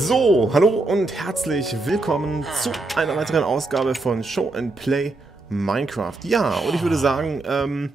So, hallo und herzlich willkommen zu einer weiteren Ausgabe von Show and Play Minecraft. Ja, und ich würde sagen, ähm,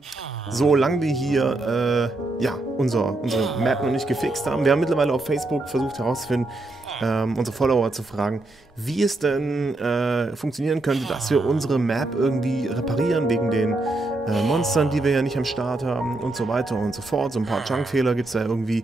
solange wir hier äh, ja, unser, unsere Map noch nicht gefixt haben, wir haben mittlerweile auf Facebook versucht herauszufinden, ähm, unsere Follower zu fragen, wie es denn äh, funktionieren könnte, dass wir unsere Map irgendwie reparieren wegen den äh, Monstern, die wir ja nicht am Start haben und so weiter und so fort. So ein paar Junkfehler gibt es da irgendwie.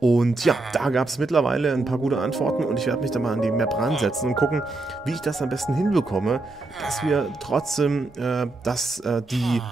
Und ja, da gab es mittlerweile ein paar gute Antworten und ich werde mich da mal an die Map ransetzen und gucken, wie ich das am besten hinbekomme, dass wir trotzdem, äh, dass äh, die,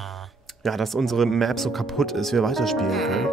ja, dass unsere Map so kaputt ist, wir weiterspielen können.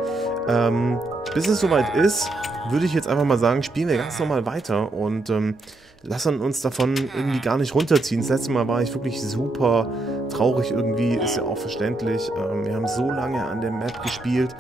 Ähm, bis es soweit ist, würde ich jetzt einfach mal sagen, spielen wir ganz normal weiter und ähm, lassen uns davon irgendwie gar nicht runterziehen. Das letzte Mal war ich wirklich super traurig irgendwie, ist ja auch verständlich. Ähm, wir haben so lange an der Map gespielt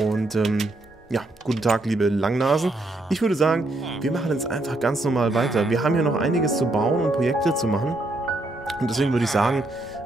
und ähm, ja, guten Tag, liebe Langnasen. Ich würde sagen, wir machen jetzt einfach ganz normal weiter. Wir haben hier noch einiges zu bauen und Projekte zu machen. Und deswegen würde ich sagen,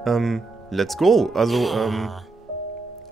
ähm, let's go. Also, ähm,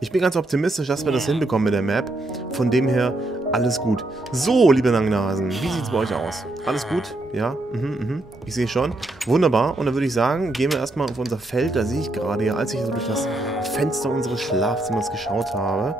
ich bin ganz optimistisch, dass wir das hinbekommen mit der Map. Von dem her, alles gut. So, liebe Langnasen, wie sieht es bei euch aus? Alles gut? Ja? Mhm, mhm. Ich sehe schon. Wunderbar. Und dann würde ich sagen, gehen wir erstmal auf unser Feld. Da sehe ich gerade ja, als ich so durch das Fenster unseres Schlafzimmers geschaut habe,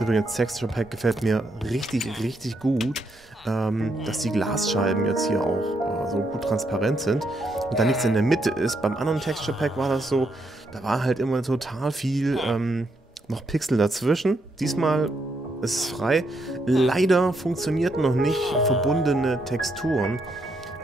Übrigens, Texture Pack gefällt mir richtig, richtig gut, ähm, dass die Glasscheiben jetzt hier auch äh, so gut transparent sind und da nichts in der Mitte ist. Beim anderen Texture Pack war das so, da war halt immer total viel ähm, noch Pixel dazwischen. Diesmal ist es frei. Leider funktioniert noch nicht verbundene Texturen.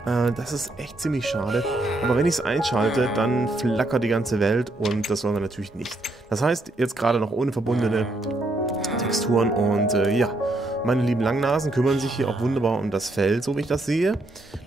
Äh, das ist echt ziemlich schade. Aber wenn ich es einschalte, dann flackert die ganze Welt und das wollen wir natürlich nicht. Das heißt, jetzt gerade noch ohne verbundene Texturen und äh, ja, meine lieben Langnasen kümmern sich hier auch wunderbar um das Feld, so wie ich das sehe.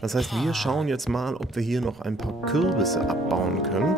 Das heißt, wir schauen jetzt mal, ob wir hier noch ein paar Kürbisse abbauen können.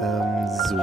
Ähm, so.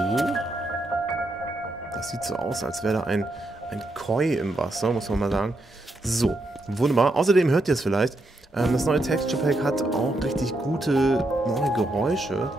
Das sieht so aus, als wäre da ein, ein Koi im Wasser, muss man mal sagen. So, wunderbar. Außerdem hört ihr es vielleicht, ähm, das neue Texture Pack hat auch richtig gute neue Geräusche.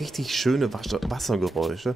Richtig schöne Wassergeräusche.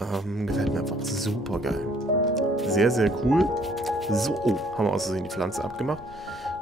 Ähm, gefällt mir einfach super geil. Sehr, sehr cool. So, oh, haben wir aus Versehen die Pflanze abgemacht.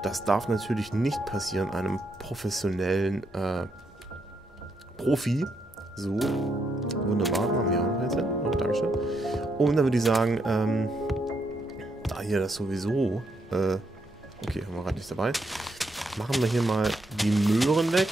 Das darf natürlich nicht passieren einem professionellen äh, Profi. So, wunderbar. Machen wir auch noch jetzt. Oh, Dankeschön. Und dann würde ich sagen, ähm, da hier das sowieso, äh, okay, haben wir gerade nicht dabei. Machen wir hier mal die Möhren weg.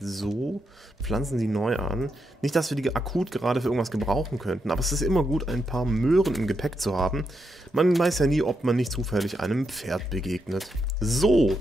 So, pflanzen sie neu an. Nicht, dass wir die akut gerade für irgendwas gebrauchen könnten, aber es ist immer gut, ein paar Möhren im Gepäck zu haben. Man weiß ja nie, ob man nicht zufällig einem Pferd begegnet. So,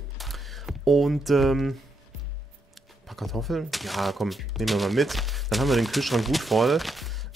und ähm, ein paar Kartoffeln. Ja, komm, nehmen wir mal mit. Dann haben wir den Kühlschrank gut voll.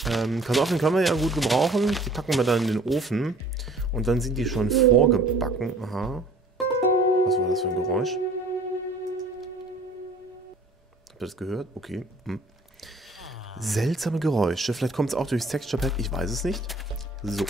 Ähm, Kartoffeln können wir ja gut gebrauchen. Die packen wir dann in den Ofen. Und dann sind die schon vorgebacken. Aha. Was war das für ein Geräusch? Ihr das gehört? Okay. Hm. Seltsame Geräusche. Vielleicht kommt es auch durchs Texture Pack. Ich weiß es nicht. So.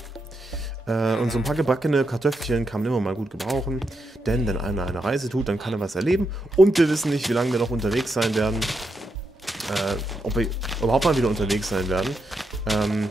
Äh, und so ein paar gebackene Kartoffelchen kann man immer mal gut gebrauchen. Denn wenn einer eine Reise tut, dann kann er was erleben. Und wir wissen nicht, wie lange wir noch unterwegs sein werden. Äh, ob wir überhaupt mal wieder unterwegs sein werden. Ähm,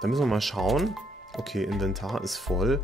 da müssen wir mal schauen. Okay, Inventar ist voll.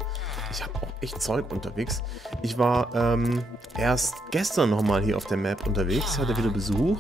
Ich habe auch echt Zeug unterwegs. Ich war ähm, erst gestern nochmal hier auf der Map unterwegs, hatte wieder Besuch.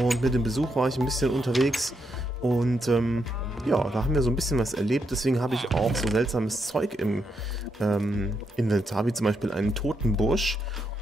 Und mit dem Besuch war ich ein bisschen unterwegs. Und ähm, ja, da haben wir so ein bisschen was erlebt. Deswegen habe ich auch so seltsames Zeug im ähm, Inventar, wie zum Beispiel einen toten Busch.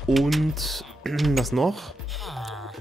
Und was noch?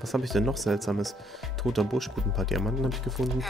Was habe ich denn noch seltsames? Toter Busch, gut, ein paar Diamanten habe ich gefunden.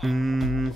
Hm.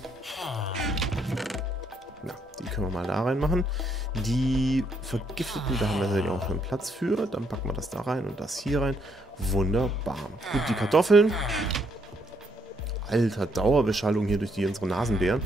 Na, die können wir mal da reinmachen. Die vergifteten, da haben wir natürlich auch einen Platz für. Dann packen wir das da rein und das hier rein. Wunderbar. Gut, die Kartoffeln. Alter, Dauerbeschallung hier durch die unsere Nasenbären.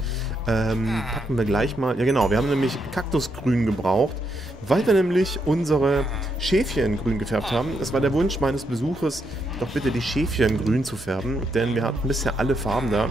Ähm, packen wir gleich mal. Ja genau, wir haben nämlich Kaktusgrün gebraucht, weil wir nämlich unsere Schäfchen grün gefärbt haben. Es war der Wunsch meines Besuches, doch bitte die Schäfchen grün zu färben, denn wir hatten bisher alle Farben da,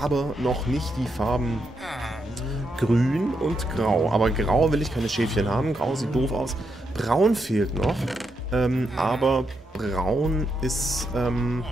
aber noch nicht die Farben grün und grau. Aber grau will ich keine Schäfchen haben. Grau sieht doof aus. Braun fehlt noch. Ähm, aber braun ist, ähm,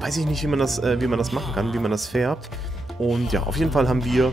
weiß ich nicht, wie man, das, äh, wie man das machen kann, wie man das färbt. Und ja, auf jeden Fall haben wir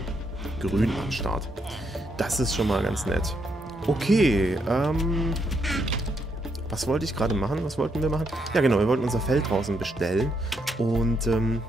grün am Start. Das ist schon mal ganz nett. Okay, ähm... Was wollte ich gerade machen? Was wollten wir machen? Ja genau, wir wollten unser Feld draußen bestellen. Und ähm,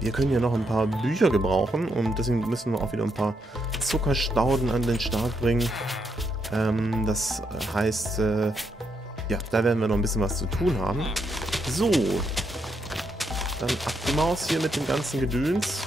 wir können ja noch ein paar Bücher gebrauchen. Und deswegen müssen wir auch wieder ein paar Zuckerstauden an den Start bringen. Ähm, das heißt, äh, ja, da werden wir noch ein bisschen was zu tun haben. So. Dann ab die Maus hier mit dem ganzen Gedöns.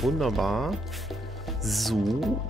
Wunderbar. So.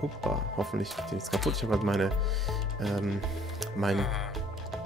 Hoppa, hoffentlich geht nichts kaputt. Ich habe halt meine, ähm, mein,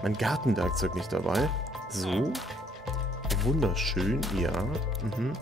mein Gartenwerkzeug nicht dabei. So. Wunderschön, ja. Mhm.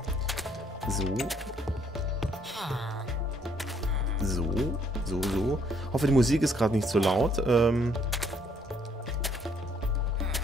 So. So, so, so. Hoffe, die Musik ist gerade nicht so laut. Ähm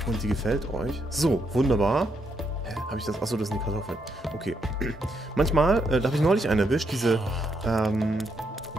Und die gefällt euch. So, wunderbar. Hä, habe ich das? Achso, das sind die Kartoffeln. Okay. Manchmal, äh, da habe ich neulich einen erwischt, diese ähm,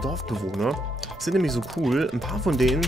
Dorfbewohner sind nämlich so cool. Ein paar von denen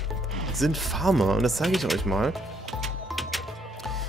sind Farmer und das zeige ich euch mal.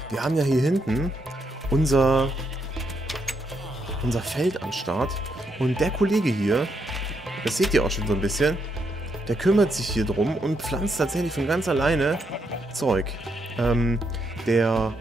Wir haben ja hier hinten unser, unser Feld am Start und der Kollege hier, das seht ihr auch schon so ein bisschen, der kümmert sich hier drum und pflanzt tatsächlich von ganz alleine Zeug. Ähm, der,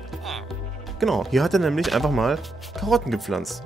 genau, hier hat er nämlich einfach mal Karotten gepflanzt.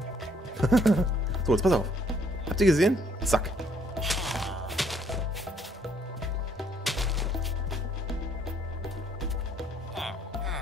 so, jetzt pass auf. Habt ihr gesehen? Zack.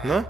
Na?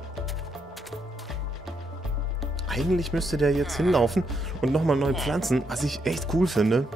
Eigentlich müsste der jetzt hinlaufen und nochmal neu pflanzen, was ich echt cool finde.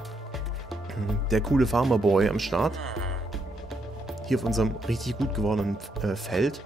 Der coole Farmerboy am Start. Hier auf unserem richtig gut gewordenen äh, Feld.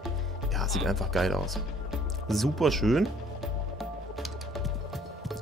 Ja, sieht einfach geil aus. Super schön.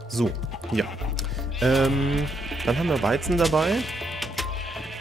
So, ja. Ähm, dann haben wir Weizen dabei.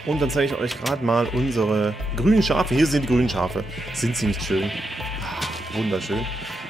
Und dann zeige ich euch gerade mal unsere grünen Schafe. Hier sind die grünen Schafe. Sind sie nicht schön? wunderschön.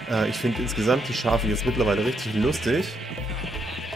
Äh, ich finde insgesamt die Schafe jetzt mittlerweile richtig lustig.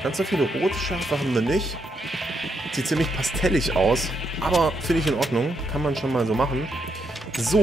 Ganz so viele rote Schafe haben wir nicht. Sieht ziemlich pastellig aus, aber finde ich in Ordnung. Kann man schon mal so machen. So,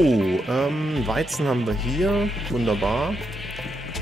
ähm, Weizen haben wir hier. Wunderbar.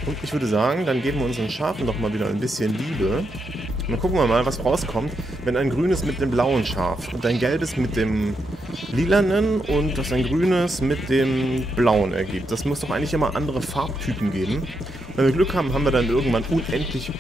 Und ich würde sagen, dann geben wir unseren Schafen doch mal wieder ein bisschen Liebe. Und dann gucken wir mal, was rauskommt, wenn ein grünes mit dem blauen Schaf und ein gelbes mit dem lilanen und das ein grünes mit dem blauen ergibt. Das muss doch eigentlich immer andere Farbtypen geben. Wenn wir Glück haben, haben wir dann irgendwann unendlich,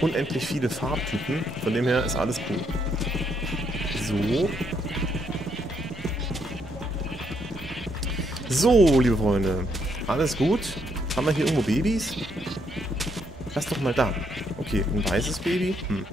unendlich viele Farbtypen. Von dem her ist alles cool. So. So, liebe Freunde. Alles gut. Haben wir hier irgendwo Babys? Lass doch mal da. Okay, ein weißes Baby. Hm.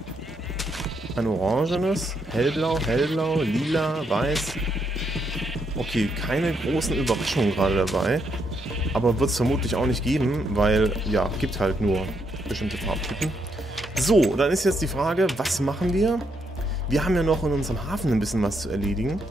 Ein orangenes, hellblau, hellblau, lila, weiß. Okay, keine großen Überraschungen gerade dabei. Aber wird es vermutlich auch nicht geben, weil, ja, gibt halt nur bestimmte Farbtypen. So, dann ist jetzt die Frage, was machen wir? Wir haben ja noch in unserem Hafen ein bisschen was zu erledigen.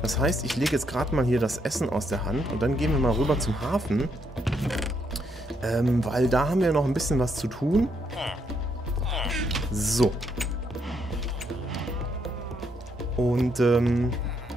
Das heißt, ich lege jetzt gerade mal hier das Essen aus der Hand und dann gehen wir mal rüber zum Hafen. Ähm, weil da haben wir noch ein bisschen was zu tun. So, und ähm,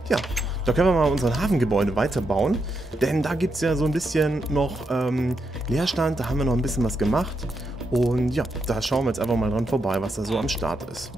ja, da können wir mal unser Hafengebäude weiterbauen. Denn da gibt es ja so ein bisschen noch ähm, Leerstand. Da haben wir noch ein bisschen was gemacht. Und ja, da schauen wir jetzt einfach mal dran vorbei, was da so am Start ist.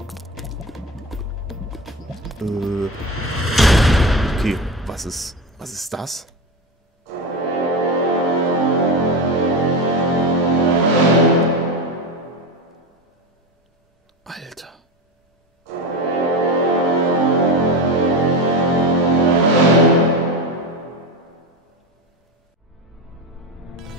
Äh, okay, was ist, was ist das?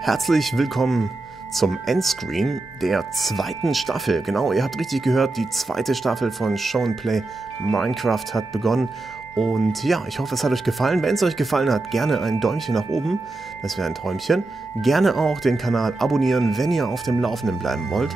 Herzlich willkommen zum Endscreen der zweiten Staffel. Genau, ihr habt richtig gehört, die zweite Staffel von Show and Play Minecraft hat begonnen. Und ja, ich hoffe, es hat euch gefallen. Wenn es euch gefallen hat, gerne ein Däumchen nach oben. Das wäre ein Träumchen. Gerne auch den Kanal abonnieren, wenn ihr auf dem Laufenden bleiben wollt.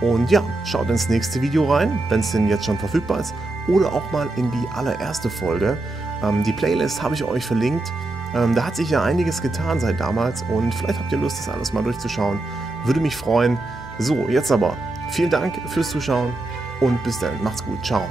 Und ja, schaut ins nächste Video rein, wenn es denn jetzt schon verfügbar ist. Oder auch mal in die allererste Folge. Ähm, die Playlist habe ich euch verlinkt. Ähm, da hat sich ja einiges getan seit damals und vielleicht habt ihr Lust, das alles mal durchzuschauen. Würde mich freuen. So, jetzt aber vielen Dank fürs Zuschauen und bis dann. Macht's gut. Ciao.